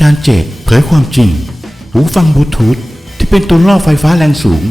จารย์เจตเผยความจริง หูฟังบลูทูธที่เป็นตัวล่อไฟฟ้าแรงสูง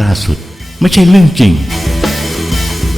ล่าสุดไม่ใช่เรื่องจริง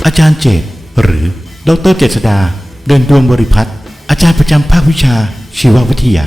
อาจารย์เจตหรือดรเจษดา เดินดวงบริพัตรอาจารย์ประจำภาควิชาชีววิทยา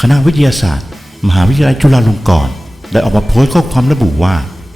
คณะวิทยาศาสตร์ มหาวิทยาลัยจุฬาลงกรณ์ได้ออกมาโพสต์ข้อความระบุว่า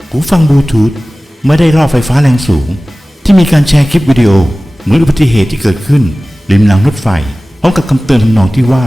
หูฟังบลูทูธไม่ได้ล่อไฟฟ้าแรงสูง ที่มีการแชร์คลิปวิดีโอเหมือนอุบัติเหตุที่เกิดขึ้นริมรางรถไฟพร้อมกับคำเตือนทำนองที่ว่า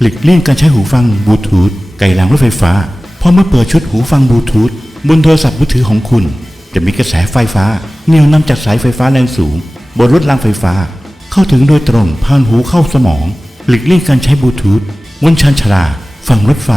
หลีกเลี่ยงการใช้หูฟังบลูทูธไกลรางรถไฟฟ้า เพราะเมื่อเปิดชุดหูฟังบลูทูธบนโทรศัพท์มือถือของคุณ จะมีกระแสไฟฟ้าเหนี่ยวนำจากสายไฟฟ้าแรงสูง บนรถรางไฟฟ้า เข้าถึงโดยตรงผ่านหูเข้าสมอง หลีกเลี่ยงการใช้บลูทูธบนชันชาลาฝั่งรถไฟ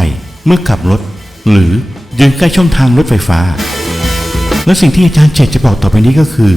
เมื่อขับรถ หรือยืนใกล้ช่องทางรถไฟฟ้า และสิ่งที่อาจารย์เจตจะบอกต่อไปนี้ก็คือ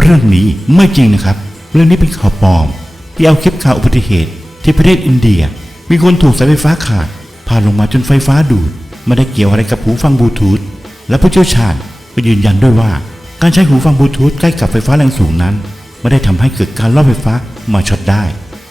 เรื่องนี้ไม่จริงนะครับ เรื่องนี้เป็นข่าวปลอมที่เอาคลิปข่าวอุบัติเหตุที่ประเทศอินเดีย มีคนถูกสายไฟฟ้าขาดผ่านลงมาจนไฟฟ้าดูดไม่ได้เกี่ยวอะไรกับหูฟังบลูทูธและผู้เชี่ยวชาญก็ยืนยันด้วยว่า การใช้หูฟังบลูทูธใกล้กับไฟฟ้าแรงสูงนั้น ไม่ได้ทำให้เกิดการล่อไฟฟ้ามาช็อตได้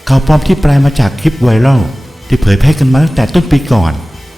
ข่าวปลอมที่แปลมาจากคลิปไวรัลที่เผยแพร่กันมาตั้งแต่ต้นปีก่อน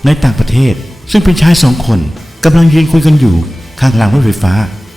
ในต่างประเทศ ซึ่งเป็นชายสองคนกำลังยืนคุยกันอยู่ข้างรางรถไฟฟ้า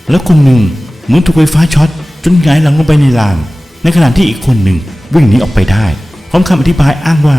แล้วคนหนึ่งเหมือนถูกไฟฟ้าช็อตจนหงายหลังลงไปในราง ในขณะที่อีกคนหนึ่งวิ่งหนีออกไปได้ พร้อมคำอธิบายอ้างว่า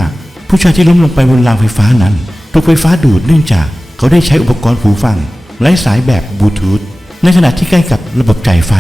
ผู้ชายที่ล้มลงไปบนรางไฟฟ้านั้นถูกไฟฟ้าดูดเนื่องจากเขาได้ใช้อุปกรณ์หูฟังไร้สายแบบบลูทูธในขณะที่ใกล้กับระบบจ่ายไฟ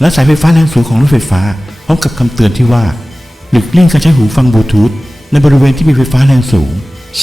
และสายไฟฟ้าแรงสูงของรถไฟฟ้าพร้อมกับคำเตือนที่ว่าหลีกเลี่ยงการใช้หูฟังบลูทูธในบริเวณที่มีไฟฟ้าแรงสูง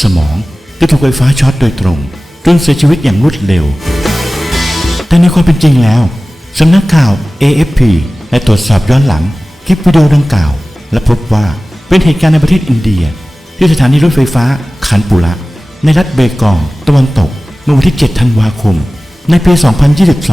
สมองจะถูกไฟฟ้าช็อตโดยตรงจนเสียชีวิตอย่างรวดเร็ว แต่ในความเป็นจริงแล้วสำนักข่าว AFP ได้ตรวจสอบย้อนหลังคลิปวิดีโอดังกล่าว และพบว่าเป็นเหตุการณ์ในประเทศอินเดีย ที่สถานีรถไฟฟ้าคันปุระ ในรัฐเบกองตะวันตกเมื่อวันที่ 7 ธันวาคม ในปี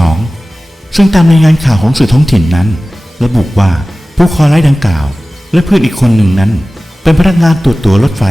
2022 ซึ่งตามรายงานข่าวของสื่อท้องถิ่นนั้น ระบุว่าผู้คอร้ายดังกล่าว และเพื่อนอีกคนหนึ่งนั้น เป็นพนักงานตรวจตั๋วรถไฟ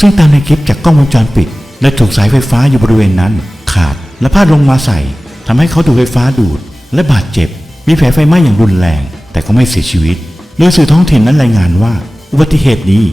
ซึ่งตามในคลิปจากกล้องวงจรปิด และถูกสายไฟฟ้าอยู่บริเวณนั้น ขาดและพาดลงมาใส่ทำให้เขาถูกไฟฟ้าดูด และบาดเจ็บ มีแผลไฟไหม้อย่างรุนแรง แต่ก็ไม่เสียชีวิต โดยสื่อท้องถิ่นนั้นรายงานว่า อุบัติเหตุนี้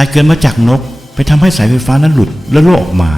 อาจเกิดมาจากนก ไปทำให้สายไฟฟ้านั้นหลุดและรั่วออกมา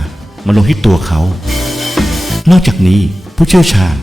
มาลงที่ตัวเขา นอกจากนี้ผู้เชี่ยวชาญ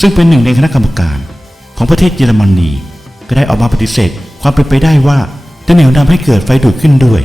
ซึ่งเป็นหนึ่งในคณะกรรมการ ของประเทศเยอรมนีก็ได้ออกมาปฏิเสธ ความเป็นไปได้ว่าจะเหนี่ยวนำให้เกิดไฟดูดขึ้นด้วย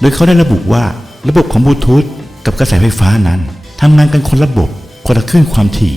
โดยเขาได้ระบุว่าระบบของบลูทูธกับกระแสไฟฟ้านั้นทำงานกันคนละระบบคนละคลื่นความถี่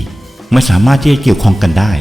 ไม่สามารถที่จะเกี่ยวข้องกันได้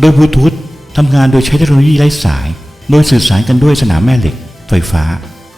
โดยบลูทูธทำงานโดยใช้เทคโนโลยีไร้สาย โดยสื่อสารกันด้วยสนามแม่เหล็ก ไฟฟ้า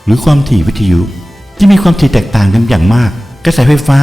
หรือความถี่วิทยุที่มีความถี่แตกต่างกันอย่างมาก กระแสไฟฟ้า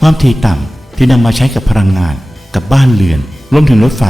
ความถี่ต่ำที่นำมาใช้กับพลังงาน กับบ้านเรือน รวมถึงรถไฟ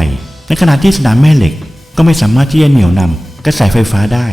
ในขณะที่สนามแม่เหล็ก ก็ไม่สามารถที่จะเหนี่ยวนำกระแสไฟฟ้าได้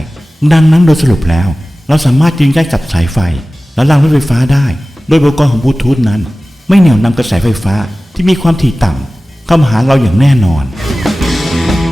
ดังนั้นโดยสรุปแล้ว เราสามารถยืนใกล้กับสายไฟ และรางรถไฟฟ้าได้ โดยอุปกรณ์ของบลูทูธนั้น ไม่เหนี่ยวนำกระแสไฟฟ้าที่มีความถี่ต่ำเข้ามาหาเราอย่างแน่นอน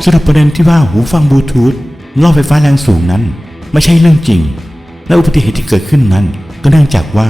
สรุปประเด็นที่ว่าหูฟังบลูทูธล่อไฟฟ้าแรงสูงนั้น ไม่ใช่เรื่องจริง และอุบัติเหตุที่เกิดขึ้นนั้น ก็เนื่องจากว่า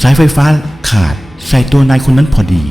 สายไฟฟ้าขาดใส่ตัวนายคนนั้นพอดี